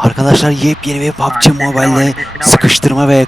Arkadaşlar yepyeni bir PUBG Mobile'de sıkıştırma ve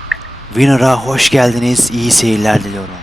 Winner'a hoş geldiniz. İyi seyirler diliyorum.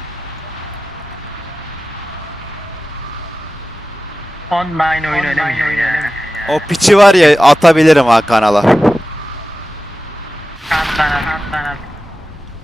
Online oyun oynamayacağım ya. O piçi var ya atabilirim ha kanala.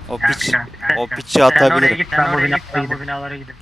O piç, o piçi Sen oraya atabilirim. git ben ben bu binalara gidip.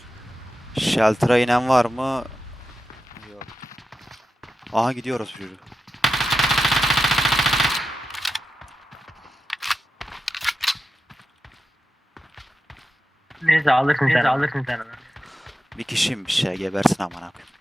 Shelter'a inen var mı? Yok. Aha gidiyoruz çocuğu. Neyse alırsın sen alırsın sen onu. Bir kişiymiş ya gebersin amına koyayım.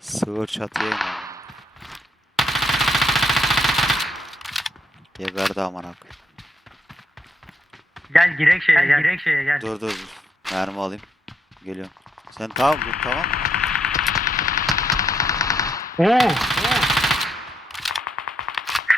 Sığır çatıya iniyor. Geberdi amına koyayım. Gel girek şeye gel. Girek şeye gel. Dur dur dur. Mermi alayım. Geliyorum. Sen tamam dur tamam. Oo.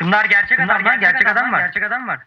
Şunlar gerçek adam lan gerçek adam var. Gerçek adam var.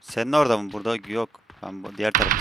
Senin orada mı? Burada yok. Ben bu diğer taraf.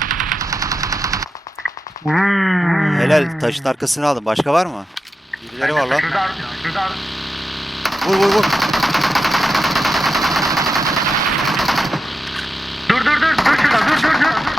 Hmm. Helal taşın arkasını aldım. Başka var mı? Birileri var lan. Şurada şurada Vur vur vur. Dur dur dur dur şurada dur dur dur.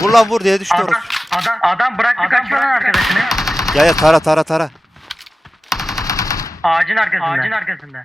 Vur lan vur diye düştü Adam, orası. adam, adam bıraktı kaçıyor lan arkadaşını. Gel gel tara tara tara. Ağacın arkasında. Ağacın arkasında.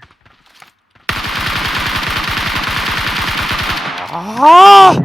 Aa! Oo,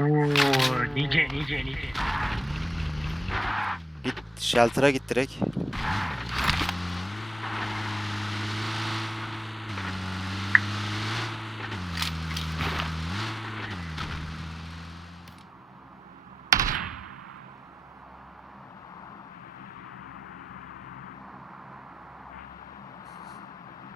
nice nice nice. Git shelter'a git direkt.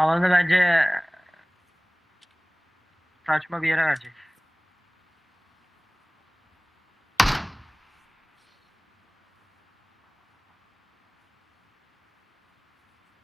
Alanı bence saçma bir yere verecek.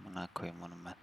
Buna koyayım onu ben.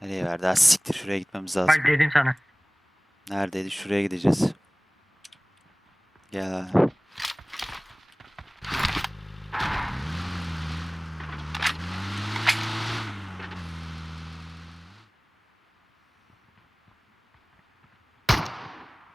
Nereye verdi? Ha siktir şuraya gitmemiz lazım. Bak dedim sana. Neredeydi? Şuraya gideceğiz. Gel.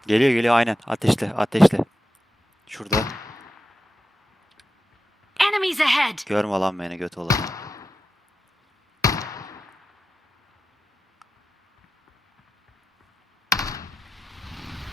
Geliyor geliyor aynen. Ateşle ateşle. Şurada. Enemies ahead! Görme lan beni göt olan.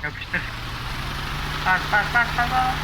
Yapıştır. Bak bak bak bak bak.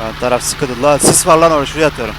Ön taraf sıkıdı lan. Sis var lan orada. Şuraya atıyorum.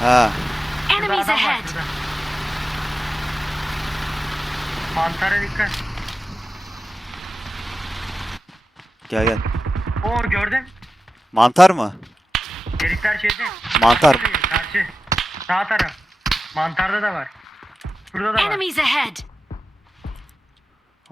Ha. Enemies ahead! Mantara dikkat. Gel gel. Oo gördün. Mantar mı? Delikler şeyde. Mantar. Karşı. Sağ taraf. Mantarda da var. Burada da var. Enemies ahead!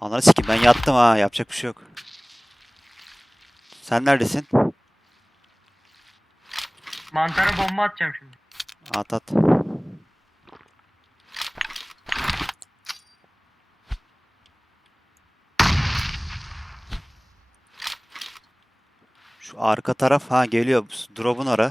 Ananı sikeyim ben yattım ha. Yapacak bir şey yok. Sen neredesin? Mantara bomba atacağım şimdi. At at. Şu arka taraf ha geliyor. Drop'un ara.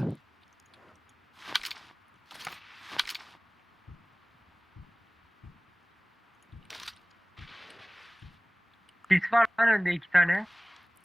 Sis var lan önde iki tane.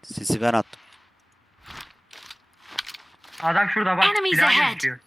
Sisi ben attım. Adam şurada bak. Enemies Silah ahead. gözüküyor.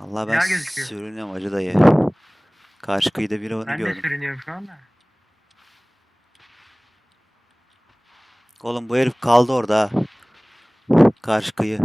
Allah ben Silah gözüküyor. sürünüyorum acı dayı. Karşı kıyıda biri onu Ben de gördüm. sürünüyorum şu anda. Oğlum bu herif kaldı orada ha. Karşı kıyı.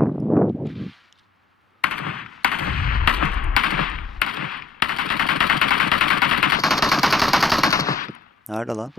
Nerede lan?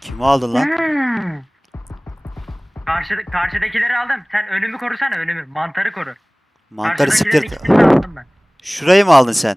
Kimi aldın lan? Karşı, karşıdakileri aldım. Sen önümü korusana önümü. Mantarı koru. Mantarı siktir. ikisini de aldım ben. Şurayı mı aldın sen?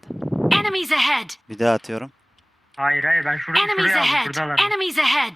Enemies ahead! Bir daha atıyorum. Hayır hayır ben şurayı, Enemies aldım. ahead! Enemies ahead!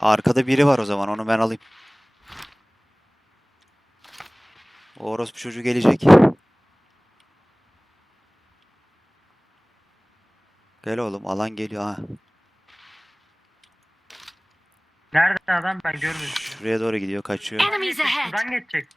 Arkada biri var o zaman onu ben alayım. O orospu çocuğu gelecek. Gel oğlum alan geliyor ha. Nerede adam ben görmedim. Şuraya doğru gidiyor kaçıyor. Enemies ahead! Şuradan geçecek.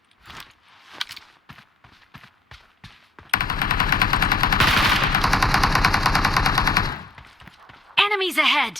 Enemies ahead!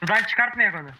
Sudan çıkartmayak onu.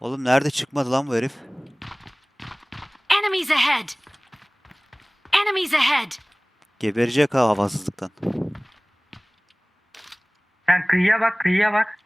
Oğlum nerede çıkmadı lan bu herif? Enemies ahead! Enemies ahead! Geberecek ha havasızlıktan. Sen kıyıya bak kıyıya bak.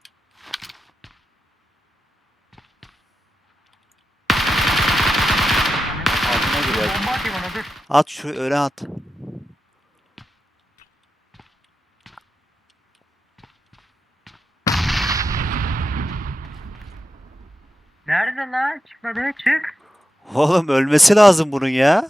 Altına giriyor. Bomba atayım ona dur. At şu öne at. Nerede lan? Çıkmadı çık. Oğlum ölmesi lazım bunun ya.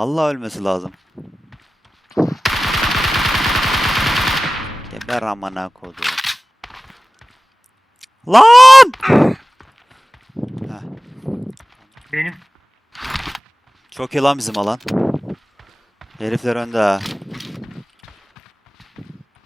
Vallahi ölmesi lazım. Geber amına koduğum. Lan! Heh, Benim çok iyi lan bizim alan. Herifler önde ha.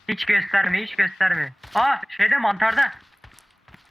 hiç gösterme hiç gösterme. Aa şeyde mantarda.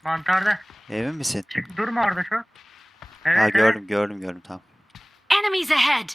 Mantarda. Emin misin? Çık durma orada çok. Evet, ha evet. gördüm gördüm gördüm tamam. Enemies ahead!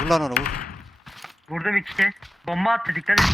Vur lan onu vur. Vurdum iki kez. Bomba attı dikkat et.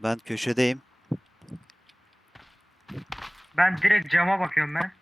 Ben köşedeyim. Ben direkt cama bakıyorum ben.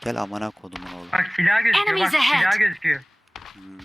Gel amına kodumun oğlu. Bak silah gözüküyor Enemies bak ahead. silah gözüküyor. Hmm.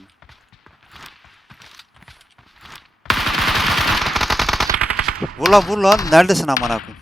Vur lan vur lan. Neredesin amına koyayım?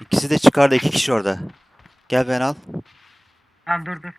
İkisi de çıkardı. iki kişi orada. Gel ben al. Tamam dur dur.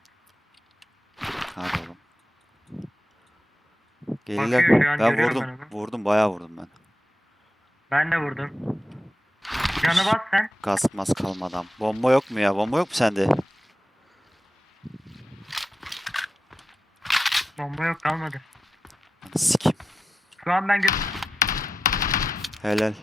Hadi oğlum. Bakıyor Gelirler. şu an, Ben görüyorum vurdum. ben onu. Vurdum bayağı vurdum ben. Ben de vurdum. Canı bas sen. Kasmaz kalmadan. Bomba yok mu ya? Bomba yok mu sende? Bomba yok kalmadı. Sikeyim. Şu an ben gö- Helal.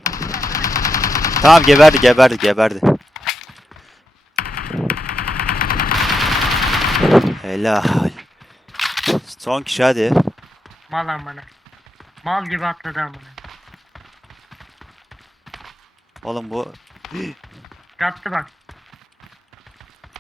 Tamam geberdi geberdi geberdi. Helal. Son kişi hadi. mal amına. Mal gibi atladı amına. Oğlum bu Yattı bak.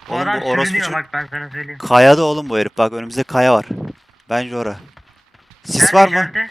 Oğlum adam bu orospu bak ben sana söyleyeyim. kayada oğlum bu herif. Bak önümüzde kaya var. Bence ora. Sis Nerede var mı? işareti?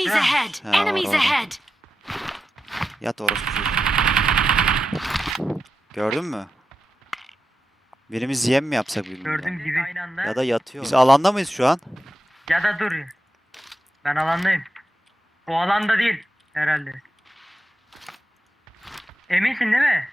Enemies ahead! Ha, Enemies orada. ahead! Yat orospu. Gördün mü? Birimiz yem mi yapsak birbirimize? Gördüğüm gibi. Aynı anda. Ya da yatıyor. Biz alanda mıyız şu an? Ya da dur. Ben alandayım. O alanda değil herhalde. Eminsin değil mi?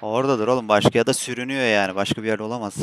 Oradadır oğlum. Başka ya da sürünüyor yani. Başka bir yerde olamaz.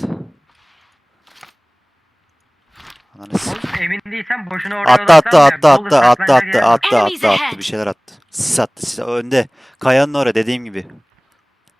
Ananı s- Oğlum emin değilsen boşuna oraya Attı attı attı attı attı attı attı attı attı bir şeyler attı. Sis attı sis önde. Kayanın oraya dediğim gibi.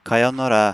Kayanın oraya.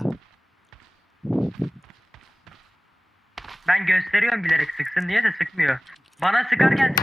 Ben gösteriyorum bilerek sıksın diye de sıkmıyor. Bana sıkarken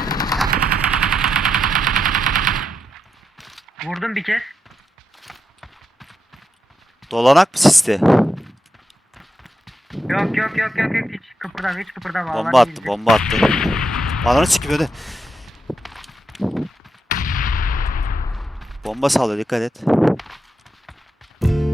Vurdum bir kez. Dolanak mı siste? Yok yok yok yok yok hiç kıpırdama hiç kıpırdama. Bomba Alan attı bomba attı. Ananı sikim öde. Bomba sallıyor dikkat et.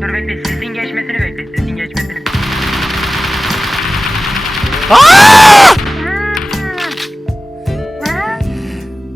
Dur bekle sizin geçmesini bekle sizin geçmesini bekle.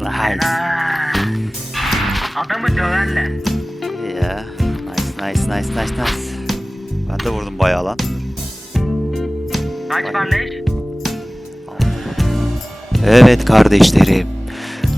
Nice. Adamı döverler. Ya. Nice nice nice nice nice. Ben de vurdum bayağı lan. Kaç var leş? Evet kardeşlerim.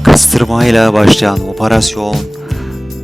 Kıstırmayla başlayan operasyon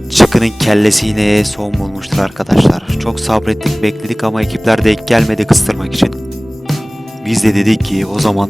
Çıkının kellesine son bulmuştur arkadaşlar. Çok sabrettik bekledik ama ekipler denk gelmedi kıstırmak için. Biz de dedik ki o zaman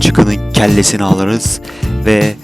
Çıkının kellesini alırız ve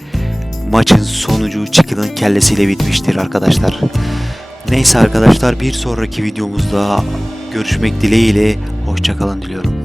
maçın sonucu Çıkının kellesiyle bitmiştir arkadaşlar. Neyse arkadaşlar bir sonraki videomuzda görüşmek dileğiyle hoşçakalın diliyorum.